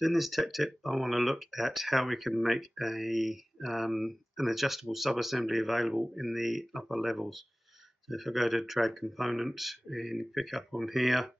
So in this tech tip, I want to look at how we can make a um, an adjustable subassembly available in the upper levels. So if I go to drag component and pick up on here,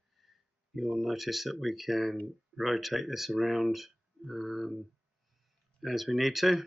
you'll notice that we can rotate this around um, as we need to.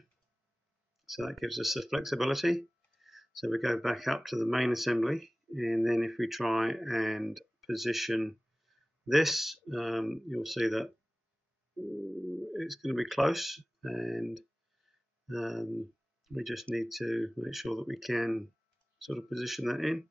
So that gives us the flexibility. So we go back up to the main assembly and then if we try and position this, um, you'll see that it's going to be close and um, we just need to make sure that we can sort of position that in.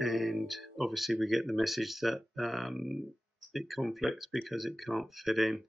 And obviously we get the message that um, it conflicts because it can't fit in.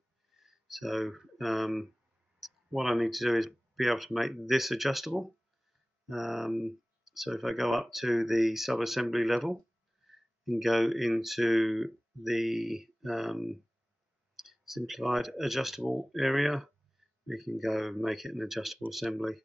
So um, what I need to do is be able to make this adjustable. Um, so if I go up to the sub-assembly level and go into the um, simplified adjustable area we can go make it an adjustable assembly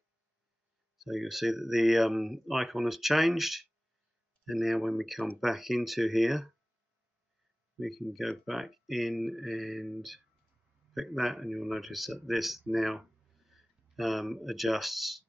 so you'll see that the um, icon has changed and now when we come back into here we can go back in and pick that and you'll notice that this now um, adjusts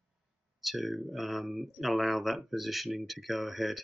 to um, allow that positioning to go ahead.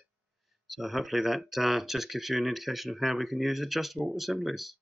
So hopefully that uh, just gives you an indication of how we can use adjustable assemblies.